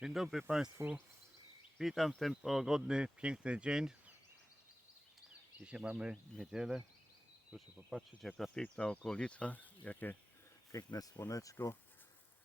Dzień dobry Państwu. Witam w ten pogodny, piękny dzień. Dzisiaj mamy niedzielę. Proszę popatrzeć, jaka piękna okolica, jakie piękne słoneczko.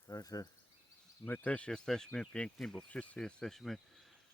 Także my też jesteśmy piękni, bo wszyscy jesteśmy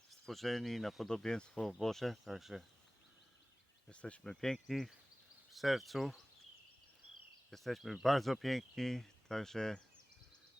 stworzeni na podobieństwo Boże. Także jesteśmy piękni w sercu. Jesteśmy bardzo piękni, także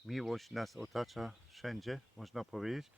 miłość nas otacza wszędzie, można powiedzieć,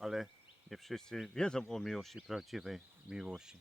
ale nie wszyscy wiedzą o miłości, prawdziwej miłości.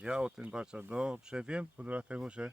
Ja o tym bardzo dobrze wiem, dlatego że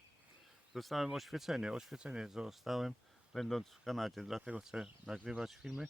dostałem oświecenie. Oświecenie dostałem będąc w Kanadzie, dlatego chcę nagrywać filmy,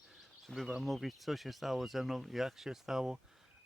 żeby Wam mówić, co się stało ze mną, jak się stało,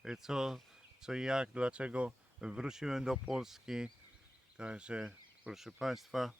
y, co, co i jak, dlaczego wróciłem do Polski. Także, proszę Państwa,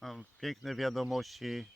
mam piękne wiadomości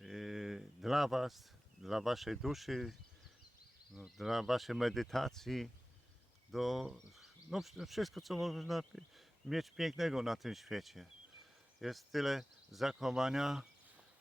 yy, dla Was, dla Waszej duszy, no, dla Waszej medytacji, do no, wsz- wszystko, co można mieć pięknego na tym świecie. Jest tyle zakłamania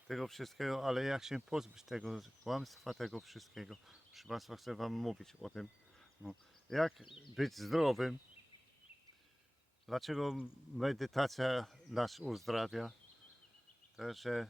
tego wszystkiego, ale jak się pozbyć tego kłamstwa, tego wszystkiego? Proszę Państwa, chcę Wam mówić o tym, no, jak być zdrowym, dlaczego medytacja nas uzdrawia, Także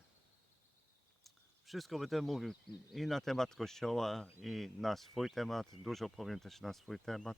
wszystko będę mówił i na temat kościoła, i na swój temat. Dużo powiem też na swój temat.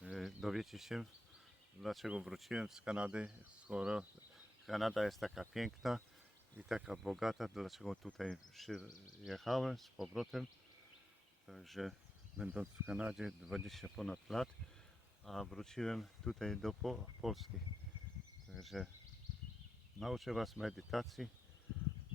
Yy, Dowiecie się, dlaczego wróciłem z Kanady, skoro Kanada jest taka piękna i taka bogata, dlaczego tutaj przyjechałem z powrotem. Także będąc w Kanadzie 20 ponad lat, a wróciłem tutaj do po Polski. Także nauczę Was medytacji,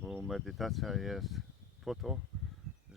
bo medytacja jest po to,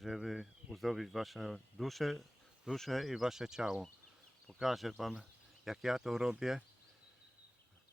żeby uzdrowić Waszą duszę, duszę i Wasze ciało. Pokażę Wam, jak ja to robię.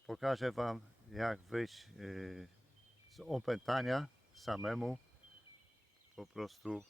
Pokażę Wam, jak wyjść yy, z opętania samemu. Po prostu,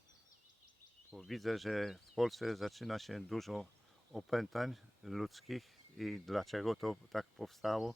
bo widzę, że w Polsce zaczyna się dużo opętań ludzkich i dlaczego to tak powstało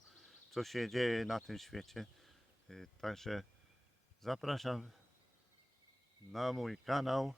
co się dzieje na tym świecie. Y, Także zapraszam na mój kanał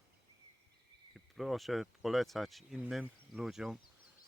i proszę polecać innym ludziom.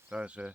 Także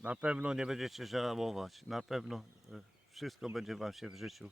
na pewno nie będziecie żałować. Na pewno y, wszystko będzie Wam się w życiu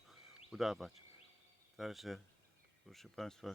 udawać. Także proszę Państwa,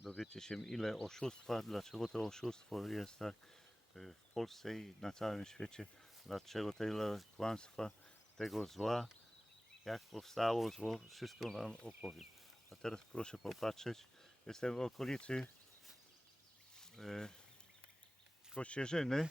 dowiecie się ile oszustwa, dlaczego to oszustwo jest tak y, w Polsce i na całym świecie, dlaczego tyle kłamstwa, tego zła, jak powstało zło, wszystko Wam opowiem. A teraz proszę popatrzeć, jestem w okolicy e, Kościerzyny,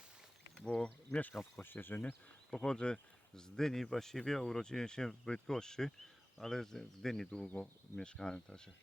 bo mieszkam w Kościerzynie. Pochodzę z Dyni właściwie, urodziłem się w Bydgoszczy, ale w Dyni długo mieszkałem także.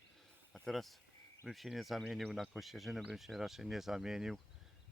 A teraz bym się nie zamienił na Kościerzynę, bym się raczej nie zamienił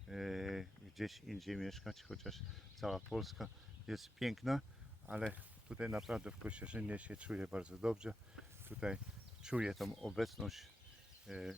e, gdzieś indziej mieszkać, chociaż cała Polska jest piękna, ale tutaj naprawdę w Kościerzynie się czuję bardzo dobrze. Tutaj czuję tą obecność e,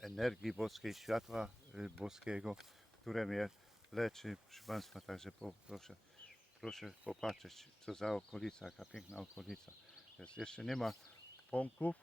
energii boskiej, światła e, boskiego, które mnie leczy. Proszę Państwa, także proszę, proszę popatrzeć, co za okolica, jaka piękna okolica. Jest. Jeszcze nie ma pąków,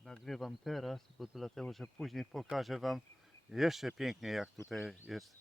nagrywam teraz, bo dlatego, że później pokażę Wam jeszcze piękniej, jak tutaj jest,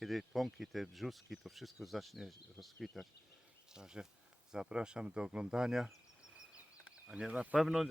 kiedy pąki, te brzuski, to wszystko zacznie rozkwitać. Także zapraszam do oglądania. A nie na pewno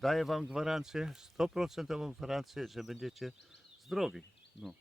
daję Wam gwarancję, 100% gwarancję, że będziecie zdrowi. No,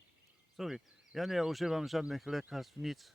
zdrowi. Ja nie używam żadnych lekarstw, nic.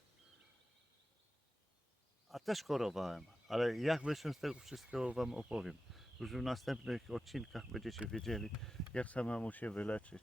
A też chorowałem, ale jak wyszłem z tego wszystkiego Wam opowiem. Już w następnych odcinkach będziecie wiedzieli, jak samemu się wyleczyć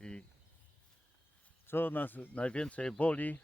i co nas najwięcej boli.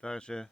Także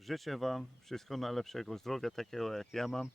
życzę Wam wszystkiego najlepszego, zdrowia takiego jak ja mam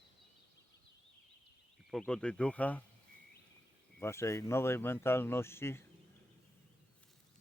i pogody ducha, Waszej nowej mentalności,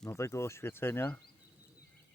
nowego oświecenia,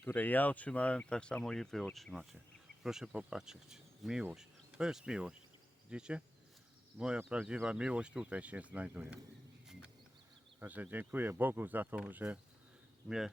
które ja otrzymałem, tak samo i Wy otrzymacie. Proszę popatrzeć. Miłość. To jest miłość. Widzicie? Moja prawdziwa miłość tutaj się znajduje. Także dziękuję Bogu za to, że mnie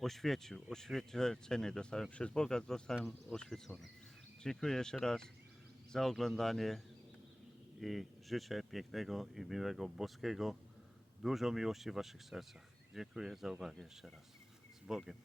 oświecił. Oświecenie dostałem przez Boga, zostałem oświecony. Dziękuję jeszcze raz za oglądanie i życzę pięknego i miłego boskiego dużo miłości w Waszych sercach. Dziękuję za uwagę jeszcze raz. Z Bogiem.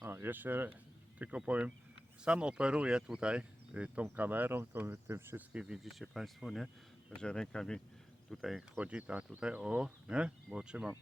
A, jeszcze tylko powiem, sam operuję tutaj y, tą kamerą, to tym wszystkim widzicie Państwo, nie? Że ręka mi tutaj chodzi, ta tutaj, o, nie? Bo trzymam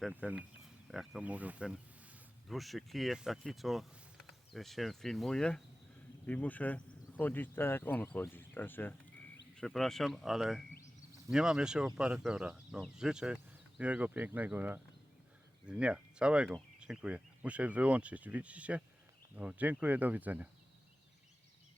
ten, ten, jak to mówią, ten dłuższy kijek taki, co y, się filmuje i muszę chodzić tak jak on chodzi. Także przepraszam, ale nie mam jeszcze operatora. No, życzę miłego, pięknego dnia. Całego. Dziękuję. Muszę wyłączyć. Widzicie? No, dziękuję, do widzenia.